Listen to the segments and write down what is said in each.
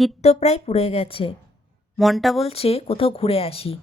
শীত তো প্রায় পুড়ে গেছে। মনটা বলছে, কোথাও ঘুরে আসি।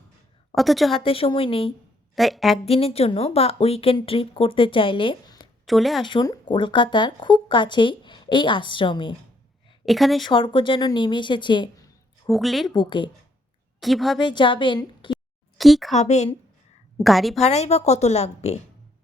অথচ হাতে সময় নেই। তাই একদিনের জন্য বা উইকেন্ড ট্রিপ করতে চাইলে চলে আসুন কলকাতার খুব কাছেই এই আশ্রমে। এখানে স্বর্গ যেন নেমে এসেছে হুগলির বুকে। কীভাবে যাবেন কি- খাবেন, গাড়ি ভাড়াই বা কত লাগবে?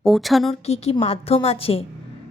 পৌঁছানোর কি কি মাধ্যম আছে?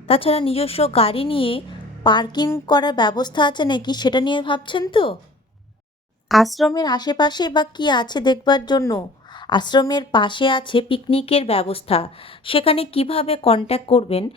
তাছাড়া নিজস্ব গাড়ি নিয়ে পার্কিং করার ব্যবস্থা আছে নাকি সেটা নিয়ে ভাবছেন তো? আশ্রমের আশেপাশে বা কি আছে দেখবার জন্য? আশ্রমের পাশে আছে পিকনিকের ব্যবস্থা। সেখানে কীভাবে কন্ট্যাক্ট করবেন?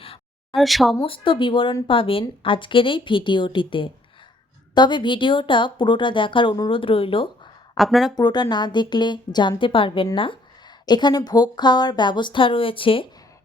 আর সমস্ত বিবরণ পাবেন আজকের এই ভিডিওটিতে। তবে ভিডিওটা পুরোটা দেখার অনুরোধ রইল। আপনারা পুরোটা না দেখলে জানতে পারবেন না। এখানে ভোগ খাওয়ার ব্যবস্থা রয়েছে।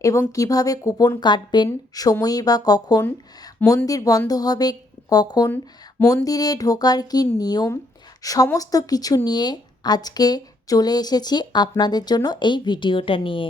এবং কীভাবে কুপন কাটবেন, সময়ই বা কখন, মন্দির বন্ধ হবে কখন, মন্দিরে ঢোকার কি নিয়ম, সমস্ত কিছু নিয়ে আজকে চলে এসেছি আপনাদের জন্য এই ভিডিওটা নিয়ে।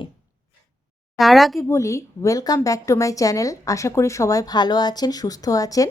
তার আগে বলি welcome back to my channel আশা করি সবাই ভালো আছেন, সুস্থ আছেন।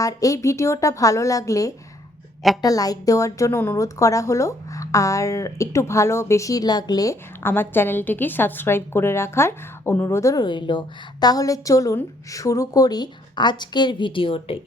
আর এই ভিডিওটা ভালো লাগলে একটা লাইক দেওয়ার জন্য অনুরোধ করা হলো। আর একটু ভালো বেশি লাগলে আমার চ্যানেলটিকে সাবস্ক্রাইব করে রাখার অনুরোধও রইল। তাহলে চলুন শুরু করি আজকের ভিডিওটি।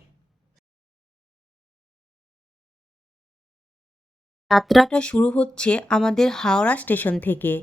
যাত্রাটা শুরু হচ্ছে আমাদের হাওড়া স্টেশন থেকে।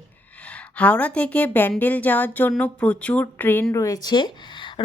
হাওড়া থেকে ব্যান্ডেল যাওয়ার জন্য প্রচুর ট্রেন রয়েছে।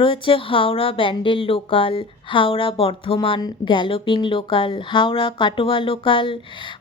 রয়েছে Howrah Bandel local, Howrah Bardhaman galloping local, Howrah Katwa local,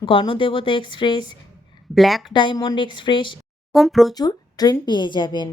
Ganadevta express, black diamond express এরকম প্রচুর ট্রেন পেয়ে যাবেন।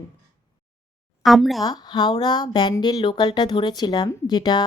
আমরা হাওড়া ব্যান্ডেল লোকালটা ধরেছিলাম, যেটা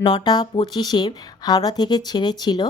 নটা পঁচিশে হাওড়া থেকে ছেড়েছিল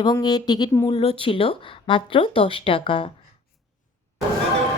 এবং এর টিকিট মূল্য ছিল মাত্র দশ টাকা।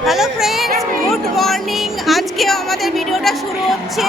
হ্যালো ফ্রেন্ডস গুড মর্নিং আজকে আমাদের ভিডিওটা শুরু হচ্ছে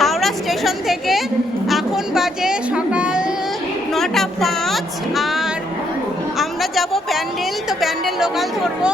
হাওড়া স্টেশন থেকে। এখন বাজে সকাল নটা পাঁচ আর আমরা যাব প্যান্ডেল। তো প্যান্ডেল লোকাল ধরবো।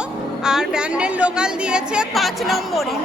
আর প্যান্ডেল লোকাল দিয়েছে পাঁচ নম্বরে।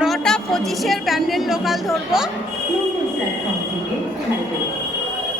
নটা পঁচিশের ব্যান্ডেল লোকাল ধরবো।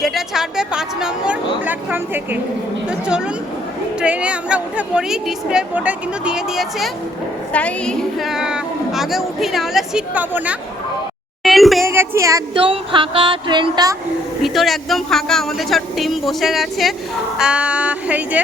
যেটা ছাড়বে পাঁচ নম্বর প্ল্যাটফর্ম থেকে। তো চলুন ট্রেনে আমরা উঠে পড়ি ডিসপ্লে বোর্ডে কিন্তু দিয়ে দিয়েছে। তাই আগে উঠি, না হলে সিট পাবো না। ট্রেন পেয়ে গেছি, একদম ফাঁকা ট্রেনটা ভিতর একদম ফাঁকা, আমাদের সব টিম বসে গেছে। এই যে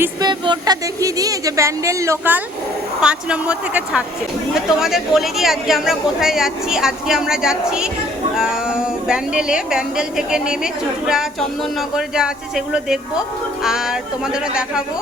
ডিসপ্লে বোর্ডটা দেখিয়ে দিই যে ব্যান্ডেল লোকাল, পাঁচ নম্বর থেকে ছাড়ছে। তোমাদের বলে দিই, আজকে আমরা কোথায় যাচ্ছি? আজকে আমরা যাচ্ছি ব্যান্ডেলে। ব্যান্ডেল থেকে নেমে চুচুড়া, চন্দননগর যা আছে সেগুলো দেখব, আর তোমাদেরও দেখাবো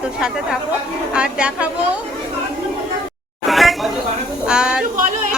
তো সাথে থাকো। আর দেখাবো, আর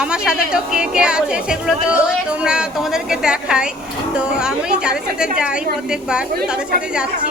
আমার সাথে তো কে কে আছে সেগুলো তো তোমরা তোমাদেরকে দেখাই। তো আমি যাদের সাথে যাই প্রত্যেকবার, তাদের সাথে যাচ্ছি।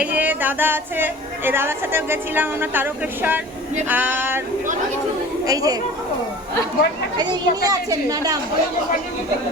এই যে দাদা আছে, এই দাদার সাথে গেছিলাম আমরা তারকেশ্বর। আর এই যে ইনি আছেন, ম্যাডাম।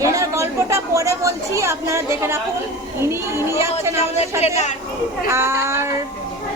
এনার গল্পটা পরে বলছি, আপনারা দেখে রাখুন। ইনি ইনি যাচ্ছেন আমাদের সাথে। আর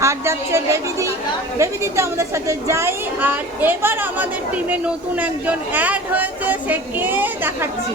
আর যাচ্ছে বেবিদি। বেবিদি তো আমাদের সাথে যাই। আর এবার আমাদের টিমে নতুন একজন অ্যাড হয়েছে, সে কে দেখাচ্ছি।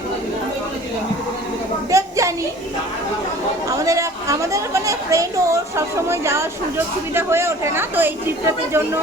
দেবজানি আমাদের আমাদের মানে ফ্রেন্ড ওর সবসময় যাওয়ার সুযোগ সুবিধা হয়ে ওঠে না, তো এই ট্রিপটার জন্য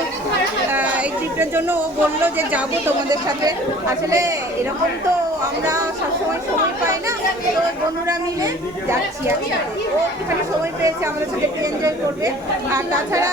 এই ট্রিপটার জন্য ও বলল যে যাব তোমাদের সাথে। আসলে এরকম তো আমরা সবসময় সময় পাই না, তো বন্ধুরা মিলে যাচ্ছি একসাথে ও একটুখানি সময় পেয়েছে আমাদের সাথে একটু এনজয় করবে। আর তাছাড়া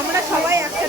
আমরা সবাই একসাথে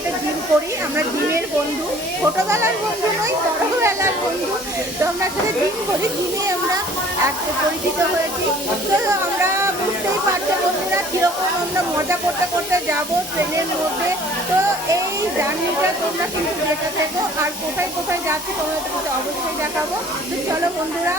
করি, আমরা জিমের বন্ধু। ছোটবেলার বন্ধু নই, বড়বেলার বন্ধু। তো আমরা একসাথে জিম করি জিমে আমরা এক পরিচিত হয়েছি। তো আমরা বুঝতেই পারছি বন্ধুরা কীরকম আমরা মজা করতে করতে যাব ট্রেনের মধ্যে। তো এই জার্নিটা তোমরা কিন্তু দেখে থেকো। আর কোথায় কোথায় যাচ্ছি, তোমাদের কিন্তু অবশ্যই দেখাবো। তো চলো বন্ধুরা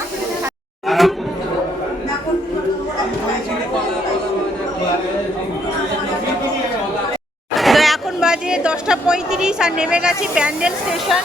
তো এখন বাজে দশটা পঁয়ত্রিশ আর নেমে গেছি ব্যান্ডেল স্টেশন।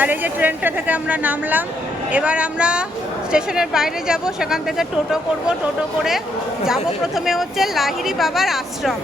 আর এই যে ট্রেনটা থেকে আমরা নামলাম। এবার আমরা স্টেশনের বাইরে যাব, সেখান থেকে টোটো করব, টোটো করে যাব প্রথমে হচ্ছে লাহিড়ি বাবার আশ্রম।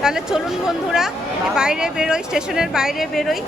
তাহলে চলুন বন্ধুরা বাইরে বেরোই, স্টেশনের বাইরে বেরোই।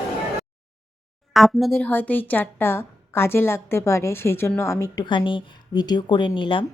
আপনাদের হয়তো এই চারটা কাজে লাগতে পারে, সেই জন্য আমি একটুখানি ভিডিও করে নিলাম।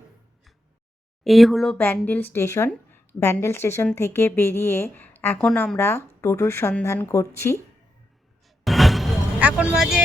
এই হলো ব্যান্ডেল স্টেশন। ব্যান্ডেল স্টেশন থেকে বেরিয়ে এখন আমরা টোটোর সন্ধান করছি। এখন বাজে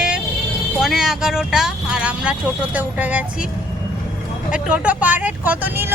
পনে এগারোটা আর আমরা টোটোতে উঠে গেছি। টোটো পার হেড কত নিল?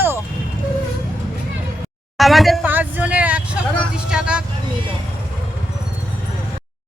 আমাদের পাঁচ জনের একশো পঁচিশ টাকা নিল।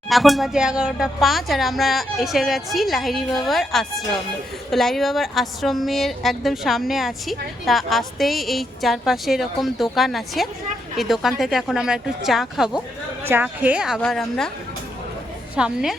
এখন বাজে এগারোটা পাঁচ আর আমরা এসে গেছি লাহিড়ি বাবার আশ্রম। তো লাহিড়ি বাবার আশ্রমের একদম সামনে আছি। তা আসতেই এই চারপাশে এরকম দোকান আছে। এই দোকান থেকে এখন আমরা একটু চা খাব। চা খেয়ে আবার আমরা সামনে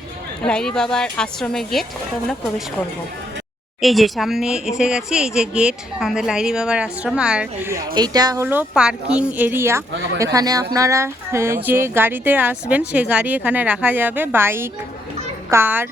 লাইরি বাবার আশ্রমের গেট আমরা প্রবেশ করব। এই যে সামনে এসে গেছি, এই যে গেট আমাদের লাইরি বাবার আশ্রম। আর এইটা হলো পার্কিং এরিয়া। এখানে আপনারা যে গাড়িতে আসবেন, সেই গাড়ি এখানে রাখা যাবে। বাইক, কার,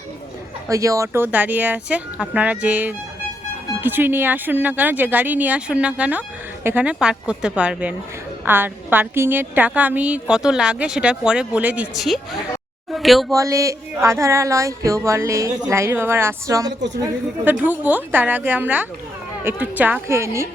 ওই যে অটো দাঁড়িয়ে আছে। আপনারা যে কিছুই নিয়ে আসুন না কেন, যে গাড়ি নিয়ে আসুন না কেন, এখানে পার্ক করতে পারবেন। আর পার্কিংয়ের টাকা আমি কত লাগে সেটা পরে বলে দিচ্ছি। কেউ বলে আধারালয় কেউ বলে লাইরি বাবার আশ্রম। তো ঢুকবো, তার আগে আমরা একটু চা খেয়ে নিই।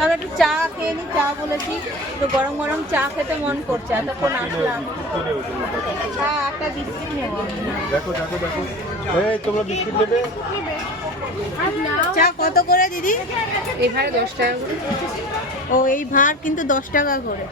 আমরা একটু চা খেয়ে নিই চা বলেছি। তো গরম গরম চা খেতে মন করছে এতক্ষণ আসলাম। চা একটা বিস্কিট নেব। দেখো দেখো দেখো। এই তোমরা বিস্কিট নেবে? চা কত করে দিদি? এই ভাড়া দশ টাকা করে। ও এই ভার কিন্তু দশ টাকা করে।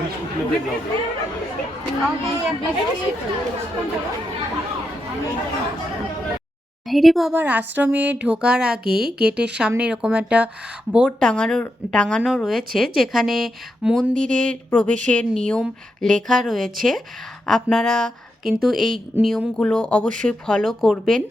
বিস্কুট নেবে দাও। হেরি বাবার আশ্রমে ঢোকার আগে গেটের সামনে এরকম একটা বোর্ড টাঙানো টাঙানো রয়েছে যেখানে মন্দিরের প্রবেশের নিয়ম লেখা রয়েছে। আপনারা কিন্তু এই নিয়মগুলো অবশ্যই ফলো করবেন।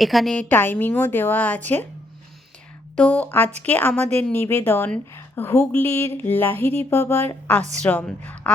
এখানে টাইমিংও দেওয়া আছে। তো আজকে আমাদের নিবেদন, হুগলির লাহিড়ি বাবার আশ্রম।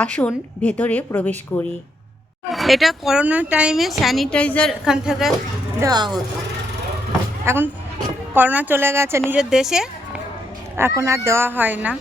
আসুন ভেতরে প্রবেশ করি। এটা করোনার টাইমে স্যানিটাইজার এখান থেকে দেওয়া হতো। এখন করোনা চলে গেছে নিজের দেশে, এখন আর দেওয়া হয় না।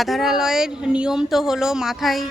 আধারালয়ের নিয়ম তো হলো মাথায়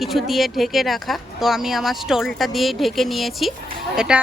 কিছু দিয়ে ঢেকে রাখা। তো আমি আমার স্টলটা দিয়ে ঢেকে নিয়েছি। এটা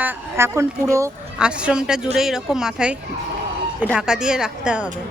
এখন পুরো আশ্রমটা জুড়ে এরকম মাথায় ঢাকা দিয়ে রাখতে হবে।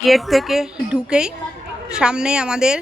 গেট থেকে ঢুকেই সামনে আমাদের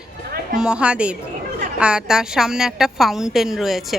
মহাদেব, আর তার সামনে একটা ফাউন্টেন রয়েছে।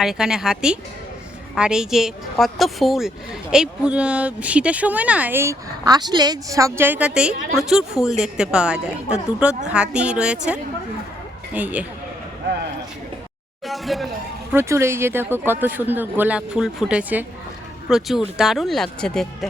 আর এখানে হাতি। আর এই যে কত ফুল। এই শীতের সময় না, এই আসলে সব জায়গাতেই প্রচুর ফুল দেখতে পাওয়া যায়। তো দুটো হাতি রয়েছে। এই যে। প্রচুর এই যে দেখো কত সুন্দর গোলাপ ফুল ফুটেছে। প্রচুর দারুণ লাগছে দেখতে।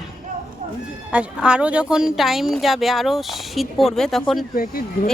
আর আরও যখন টাইম যাবে আরও শীত পড়বে, তখন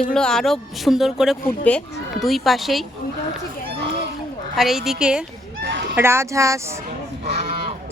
এগুলো আরও সুন্দর করে ফুটবে দুই পাশেই। আর এইদিকে রাজহাঁস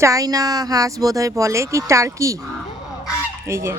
চাইনা হাঁস বোধহয় বলে কি টার্কি? এই যে।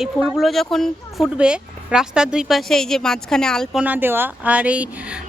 এই ফুলগুলো যখন ফুটবে, রাস্তার দুই পাশে এই যে মাঝখানে আলপনা দেওয়া আর এই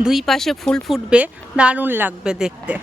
দুই পাশে ফুল ফুটবে, দারুণ লাগবে দেখতে।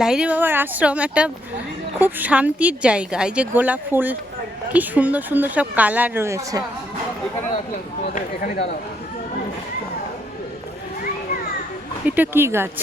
লাইরি বাবার আশ্রম একটা খুব শান্তির জায়গা। এই যে গোলাপ ফুল, কি সুন্দর সুন্দর সব কালার রয়েছে। এটা কি গাছ?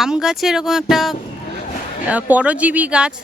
আম গাছে এরকম একটা পরজীবী গাছ,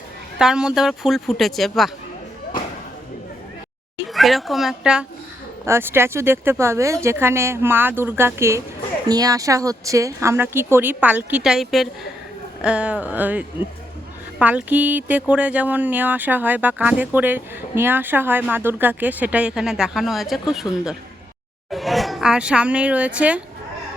তার মধ্যে আবার ফুল ফুটেছে, বাহ! এরকম একটা স্ট্যাচু দেখতে পাবে, যেখানে মা দুর্গাকে নিয়ে আসা হচ্ছে। আমরা কি করি, পালকি টাইপের পালকিতে করে যেমন নিয়ে আসা হয় বা কাঁধে করে নিয়ে আসা হয় মা দুর্গাকে, সেটাই এখানে দেখানো হয়েছে, খুব সুন্দর। আর সামনেই রয়েছে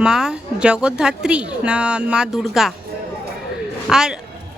মা জগদ্ধাত্রী না মা দুর্গা? আর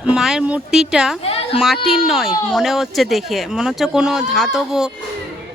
মায়ের মূর্তিটা মাটির নয়, মনে হচ্ছে দেখে। মনে হচ্ছে কোনো ধাতব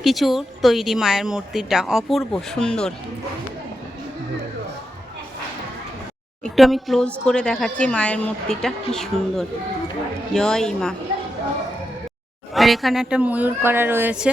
কিছু তৈরি মায়ের মূর্তিটা, অপূর্ব, সুন্দর। একটু আমি ক্লোজ করে দেখাচ্ছি মায়ের মূর্তিটা, কি সুন্দর। জয় মা। আর এখানে একটা ময়ূর করা রয়েছে।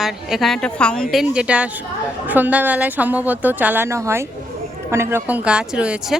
আর এখানে একটা ফাউন্টেন যেটা সন্ধ্যাবেলায় সম্ভবত চালানো হয়। অনেক রকম গাছ রয়েছে।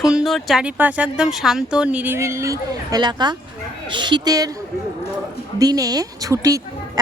সুন্দর চারিপাশ একদম শান্ত নিরিবিলি এলাকা। শীতের দিনে ছুটি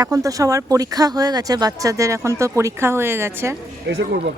এখন তো সবার পরীক্ষা হয়ে গেছে বাচ্চাদের এখন তো পরীক্ষা হয়ে গেছে।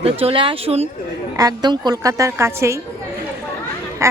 তো চলে আসুন একদম কলকাতার কাছেই।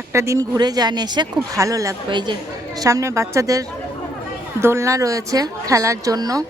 একটা দিন ঘুরে যান এসে খুব ভালো লাগবে। এই যে সামনে বাচ্চাদের দোলনা রয়েছে খেলার জন্য।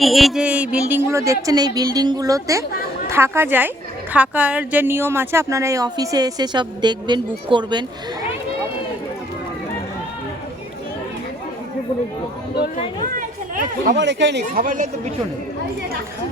এই- যে এই বিল্ডিংগুলো দেখছেন এই বিল্ডিংগুলোতে থাকা যায়। থাকার যে নিয়ম আছে আপনারা এই অফিসে এসে সব দেখবেন বুক করবেন।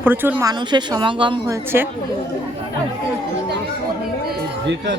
প্রচুর মানুষের সমাগম হয়েছে।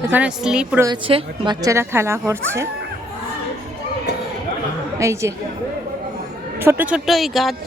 এখানে স্লিপ রয়েছে, বাচ্চারা খেলা করছে। এই যে, ছোট ছোট এই গাছ,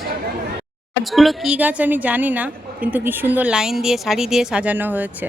গাছগুলো কি গাছ আমি জানি না, কিন্তু কি সুন্দর লাইন দিয়ে শাড়ি দিয়ে সাজানো হয়েছে।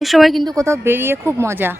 এই সময় কিন্তু কোথাও বেরিয়ে খুব মজা।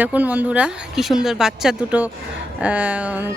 দেখুন বন্ধুরা, কি সুন্দর বাচ্চা দুটো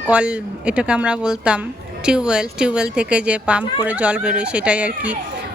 কল, এটাকে আমরা বলতাম টিউবওয়েল টিউবওয়েল থেকে যে পাম্প করে জল বেরোয়, সেটাই আর কি।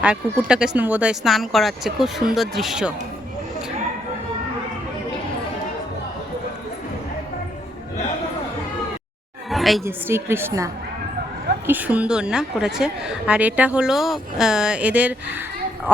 আর কুকুরটাকে বোধহয় স্নান করাচ্ছে, খুব সুন্দর দৃশ্য। এই যে শ্রীকৃষ্ণা। কি সুন্দর না করেছে? আর এটা হলো এদের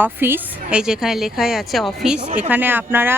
অফিস, এই যেখানে লেখাই আছে অফিস। এখানে আপনারা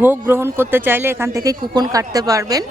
ভোগ গ্রহণ করতে চাইলে এখান থেকে কুপন কাটতে পারবেন।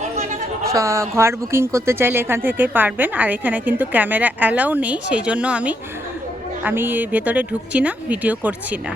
ঘর বুকিং করতে চাইলে এখান থেকেই পারবেন। আর এখানে কিন্তু ক্যামেরা অ্যালাউ নেই, সেই জন্য আমি আমি ভেতরে ঢুকছি না, ভিডিও করছি না।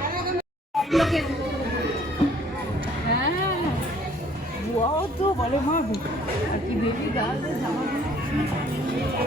তো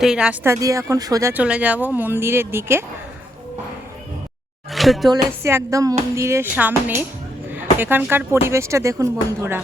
এই রাস্তা দিয়ে এখন সোজা চলে যাব মন্দিরের দিকে। তো চলে এসছি একদম মন্দিরের সামনে। এখানকার পরিবেশটা দেখুন বন্ধুরা।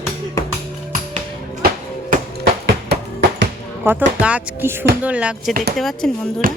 কত গাছ, কি সুন্দর লাগছে, দেখতে পাচ্ছেন বন্ধুরা?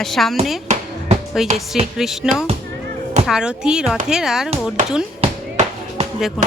আর সামনে ওই যে শ্রীকৃষ্ণ, সারথি, রথের আর অর্জুন। দেখুন।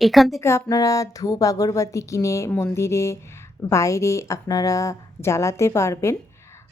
এখান থেকে আপনারা ধূপ, আগরবাতি কিনে মন্দিরে, বাইরে আপনারা জ্বালাতে পারবেন।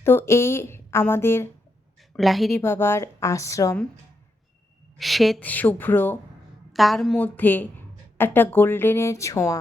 তো এই আমাদের লাহিড়ি বাবার আশ্রম, শ্বেত শুভ্র, তার মধ্যে একটা গোল্ডেনের ছোঁয়া।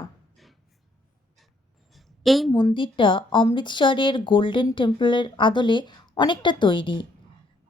এই মন্দিরটা অমৃতসরের গোল্ডেন টেম্পলের আদলে অনেকটা তৈরি।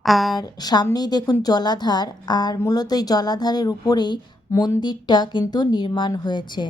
আর সামনেই দেখুন জলাধার, আর মূলত এই জলাধারের উপরেই মন্দিরটা কিন্তু নির্মাণ হয়েছে।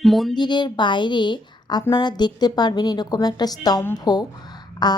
মন্দিরের বাইরে আপনারা দেখতে পারবেন এরকম একটা স্তম্ভ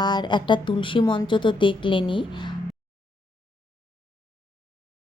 আর একটা তুলসী মঞ্চ তো দেখলেনই।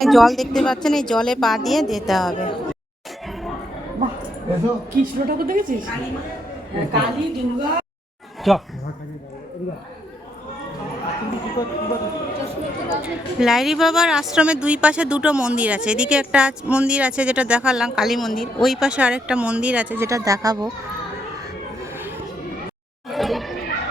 জল দেখতে পাচ্ছেন এই জলে পা দিয়ে যেতে হবে। লাইরি বাবার আশ্রমের দুই পাশে দুটো মন্দির আছে। এদিকে একটা মন্দির আছে যেটা দেখালাম, কালী মন্দির। ওই পাশে আরেকটা মন্দির আছে যেটা দেখাবো।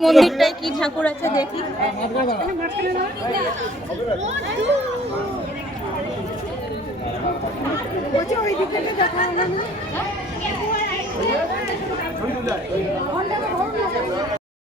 মন্দিরটায় কি ঠাকুর আছে দেখি।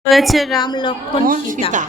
রয়েছে রাম লক্ষ্মণ সীতা।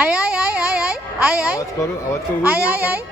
আয় আয় আয় আয় আয় আয় আয়। আওয়াজ করো আওয়াজ করো আয় আয় আয়।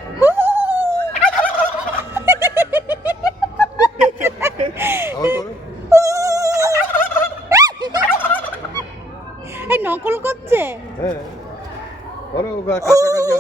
এই নকল করছে? হ্যাঁ। কাছাকাছি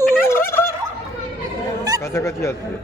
কাছাকাছি আসবে।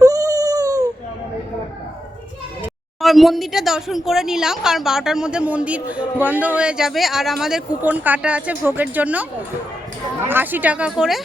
মন্দিরটা দর্শন করে নিলাম কারণ বারোটার মধ্যে মন্দির বন্ধ হয়ে যাবে আর আমাদের কুপন কাটা আছে ভোগের জন্য। আশি টাকা করে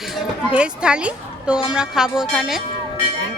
ভেজ থালি তো আমরা খাব এখানে।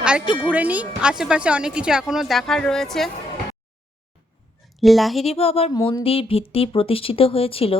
আর একটু ঘুরে নিই আশেপাশে অনেক কিছু এখনও দেখার রয়েছে। লাহিড়ি বাবার মন্দির ভিত্তি প্রতিষ্ঠিত হয়েছিল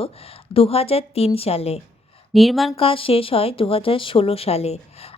দু হাজার তিন সালে। নির্মাণ কাজ শেষ হয় দু হাজার ষোলো সালে।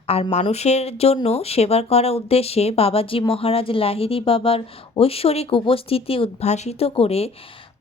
আর মানুষের জন্য সেবার করার উদ্দেশ্যে বাবাজি মহারাজ লাহিড়ি বাবার ঐশ্বরিক উপস্থিতি উদ্ভাসিত করে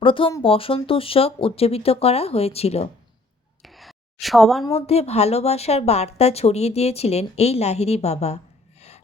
প্রথম বসন্ত উৎসব উদযাপিত করা হয়েছিল। সবার মধ্যে ভালোবাসার বার্তা ছড়িয়ে দিয়েছিলেন এই লাহিড়ী বাবা।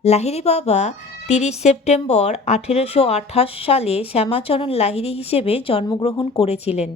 লাহিড়ী বাবা তিরিশ সেপ্টেম্বর আঠেরোশো আঠাশ সালে শ্যামাচরণ লাহিড়ী হিসেবে জন্মগ্রহণ করেছিলেন।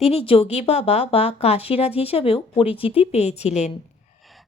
তিনি যোগী বাবা বা কাশিরাজ হিসেবেও পরিচিতি পেয়েছিলেন।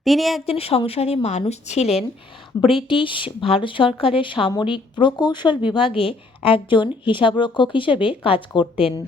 তিনি একজন সংসারী মানুষ ছিলেন। ব্রিটিশ ভারত সরকারের সামরিক প্রকৌশল বিভাগে একজন হিসাবরক্ষক হিসেবে কাজ করতেন।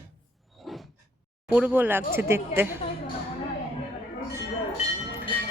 পূর্ব লাগছে দেখতে।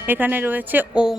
এখানে রয়েছে ওং।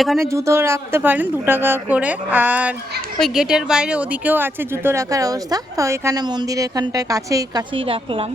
এখানে জুতো রাখতে পারেন দু টাকা করে। আর ওই গেটের বাইরে ওদিকেও আছে জুতো রাখার অবস্থা তো এখানে মন্দিরের এখানটায় কাছেই কাছেই রাখলাম।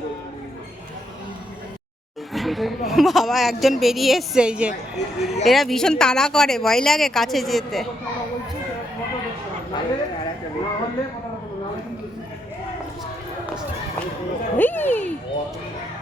বাবা, একজন বেরিয়ে এসছে এই যে। এরা ভীষণ তাড়া করে, ভয় লাগে কাছে যেতে।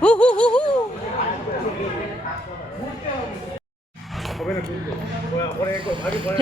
হু হু হু হু।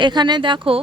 এখানে দেখো,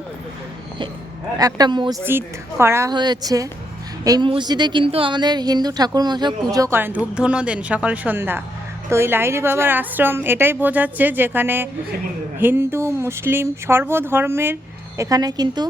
একটা মসজিদ করা হয়েছে। এই মসজিদে কিন্তু আমাদের হিন্দু ঠাকুর মশাই পুজো করেন, ধূপধুনো দেন সকাল সন্ধ্যা। তো এই লাহিড়ি বাবার আশ্রম এটাই বোঝাচ্ছে যেখানে হিন্দু, মুসলিম সর্বধর্মের এখানে কিন্তু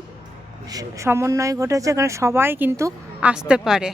সমন্বয় ঘটেছে, এখানে সবাই কিন্তু আসতে পারে।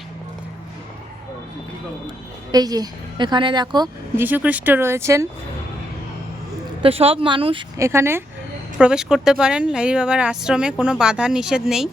এই যে, এখানে দেখো যীশুখ্রিস্ট রয়েছেন। তো সব মানুষ এখানে প্রবেশ করতে পারেন। লাহিড়ি বাবার আশ্রমে কোনো বাধা নিষেধ নেই।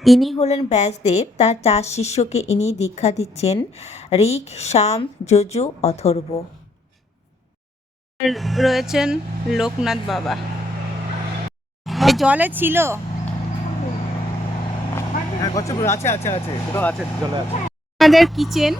ইনি হলেন ব্যাসদেব। তার চার শিষ্যকে ইনি দীক্ষা দিচ্ছেন। ঋক শাম যজু অথর্ব। রয়েছেন লোকনাথ বাবা। এই জলে ছিল? হ্যাঁ কচ্ছপ আছে আছে আছে। ওটাও আছে জলে আছে। আমাদের কিচেন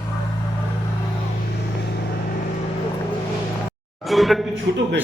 ওটা একটু ছোট হয়ে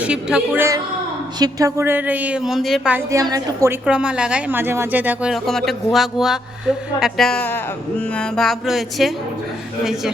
শিব ঠাকুরের শিব ঠাকুরের এই মন্দিরের পাশ দিয়ে আমরা একটু পরিক্রমা লাগাই। মাঝে মাঝে দেখো এরকম একটা গুহা গুহা, একটা ভাব রয়েছে। এই যে।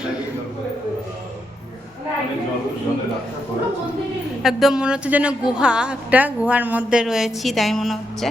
একদম মনে হচ্ছে যেন গুহা একটা, গুহার মধ্যে রয়েছি তাই মনে হচ্ছে।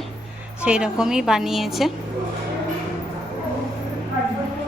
সেই রকমই বানিয়েছে।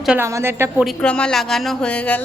চলো আমাদের একটা পরিক্রমা লাগানো হয়ে গেল।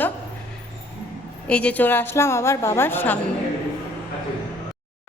এই যে চলে আসলাম আবার বাবার সামনে।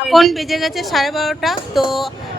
এখন বেজে গেছে সাড়ে বারোটা, তো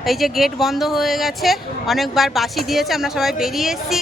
এই যে গেট বন্ধ হয়ে গেছে, অনেকবার বাসি দিয়েছে, আমরা সবাই বেরিয়ে এসেছি।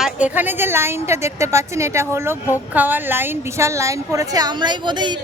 আর এখানে যে লাইনটা দেখতে পাচ্ছেন, এটা হলো ভোগ খাওয়ার লাইন, বিশাল লাইন পড়েছে। আমরাই বোধহয়,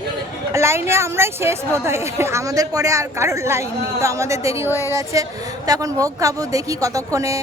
লাইনে আমরাই শেষ বোধহয়। আমাদের পরে আর কারোর লাইন নেই, তো আমাদের দেরি হয়ে গেছে। তো এখন ভোগ খাব, দেখি কতক্ষণে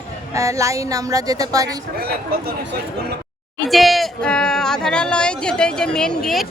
লাইন আমরা যেতে পারি। এই যে আধারালয়ে যেতে যে মেন গেট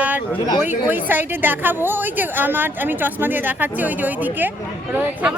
আর ওই ওই সাইডে দেখাবো। ওই যে আমার, আমি চশমা দিয়ে দেখাচ্ছি, ওই যে ওই দিকে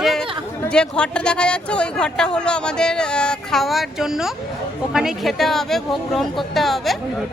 যে যে ঘরটা দেখা যাচ্ছে, ওই ঘরটা হলো আমাদের খাওয়ার জন্য। ওখানে খেতে হবে, ভোগ গ্রহণ করতে হবে।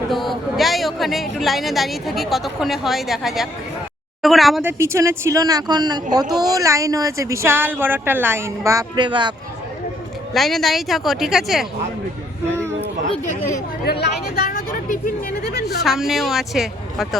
তো যাই, ওখানে একটু লাইনে দাঁড়িয়ে থাকি, কতক্ষণে হয় দেখা যাক। দেখুন, আমাদের পিছনে ছিল না এখন, কত লাইন হয়েছে, বিশাল বড় একটা লাইন। বাপ রে বাপ। লাইনে দাঁড়িয়ে থাকো, ঠিক আছে? লাইনে দাঁড়ানোর জন্য টিফিন এনে দেবেন সামনেও আছে কত?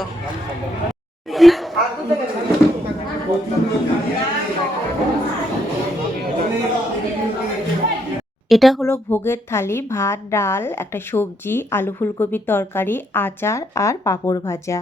এটা হলো ভোগের থালি ভাত ডাল একটা সবজি আলু ফুলকপির তরকারি আচার আর পাঁপড় ভাজা।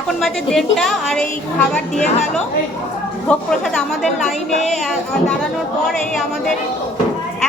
এখন বাজে দেড়টা আর এই খাবার দিয়ে গেল। ভোগ প্রসাদ আমাদের লাইনে দাঁড়ানোর পর এই আমাদের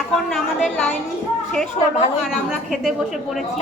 এখন আমাদের লাইন শেষ হলো আর আমরা খেতে বসে পড়েছি।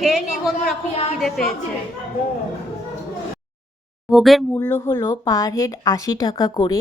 খেয়ে নি বন্ধুরা খুব খিদে পেয়েছে। ভোগের মূল্য হলো পার হেড আশি টাকা করে।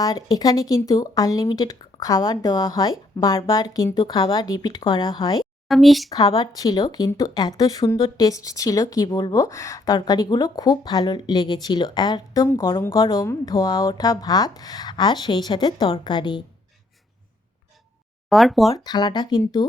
আর এখানে কিন্তু আনলিমিটেড খাবার দেওয়া হয়। বারবার কিন্তু খাবার রিপিট করা হয়। আমিষ খাবার ছিল কিন্তু এত সুন্দর টেস্ট ছিল কি বলব? তরকারিগুলো খুব ভালো লেগেছিল। একদম গরম গরম ধোয়া ওঠা ভাত আর সেই সাথে তরকারি। খাওয়ার পর থালাটা কিন্তু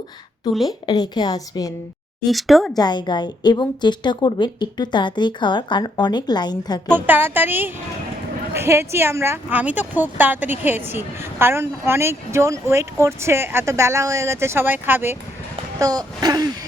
তুলে রেখে আসবেন। নির্দিষ্ট জায়গায় এবং চেষ্টা করবেন একটু তাড়াতাড়ি খাওয়ার, কারণ অনেক লাইন থাকে। খুব তাড়াতাড়ি খেয়েছি আমরা। আমি তো খুব তাড়াতাড়ি খেয়েছি, কারণ অনেকজন ওয়েট করছে, এত বেলা হয়ে গেছে, সবাই খাবে। তো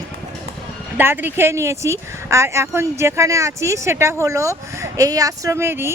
তাড়াতাড়ি খেয়ে নিয়েছি। আর এখন যেখানে আছি সেটা হলো এই আশ্রমেরই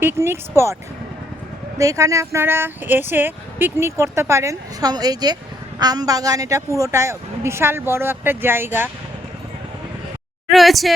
পিকনিক স্পট তো এখানে আপনারা এসে পিকনিক করতে পারেন। এই যে আম বাগান, এটা পুরোটা বিশাল বড় একটা জায়গা। রয়েছে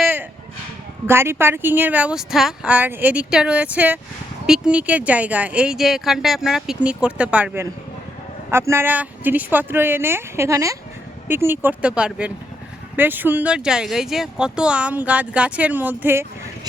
গাড়ি পার্কিংয়ের ব্যবস্থা আর এদিকটা রয়েছে পিকনিকের জায়গা। এই যে এখানটায় আপনারা পিকনিক করতে পারবেন। আপনারা জিনিসপত্র এনে এখানে পিকনিক করতে পারবেন। বেশ সুন্দর জায়গা। এই যে কত আম গাছ, গাছের মধ্যে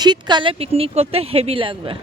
শীতকালে পিকনিক করতে হেভি লাগবে।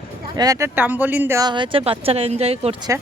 একটা টাম্বলিন দেওয়া হয়েছে, বাচ্চারা এনজয় করছে।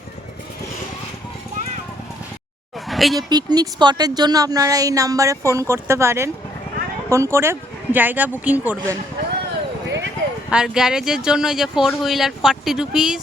এই যে পিকনিক স্পটের জন্য আপনারা এই নাম্বারে ফোন করতে পারেন। ফোন করে জায়গা বুকিং করবেন। আর গ্যারেজের জন্য এই যে four wheeler forty rupees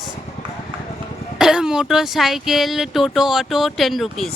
motorcycle টোটো অটো টেন রুপিস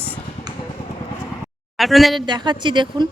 আপনাদের দেখাচ্ছি, দেখুন,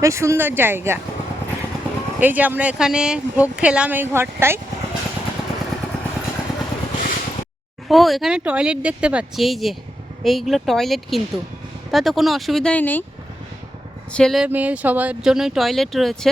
বেশ সুন্দর জায়গা। এই যে আমরা এখানে ভোগ খেলাম এই ঘরটায়। ও, এখানে টয়লেট দেখতে পাচ্ছি, এই যে, এইগুলো টয়লেট কিন্তু। তাতে কোনো অসুবিধাই নেই। ছেলে মেয়ে সবার জন্যই টয়লেট রয়েছে।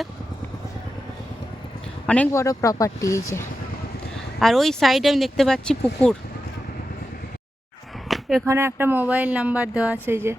অনেক বড় প্রপার্টি এই যে। আর ওই সাইডে আমি দেখতে পাচ্ছি পুকুর। এখানে একটা মোবাইল নাম্বার দেওয়া আছে, এই যে।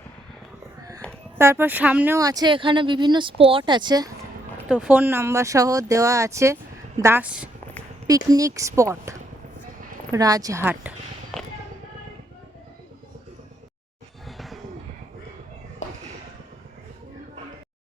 তারপর সামনেও আছে, এখানে বিভিন্ন স্পট আছে। তো ফোন নাম্বার সহ দেওয়া আছে। Das picnic spot Rajhat.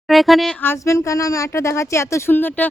এখানে আসবেন কেন? আমি একটা দেখাচ্ছি। এত সুন্দর একটা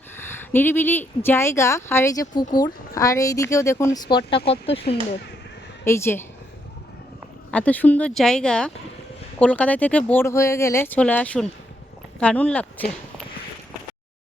নিরিবিলি জায়গা। আর এই যে পুকুর, আর এই দিকেও দেখুন স্পটটা কত সুন্দর। এই যে, এত সুন্দর জায়গা। কলকাতা থেকে বোর হয়ে গেলে চলে আসুন। দারুণ লাগছে।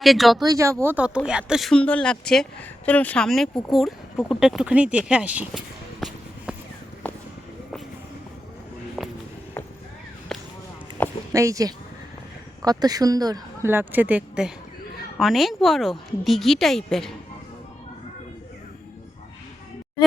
যে যতই যাব, ততই এত সুন্দর লাগছে। চলুন সামনে পুকুর, পুকুরটা একটুখানি দেখে আসি। এই যে, কত সুন্দর লাগছে দেখতে। অনেক বড়, দিঘি টাইপের।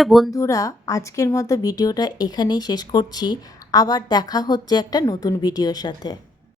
বন্ধুরা, আজকের মতো ভিডিওটা এখানেই শেষ করছি। আবার দেখা হচ্ছে একটা নতুন ভিডিওর সাথে।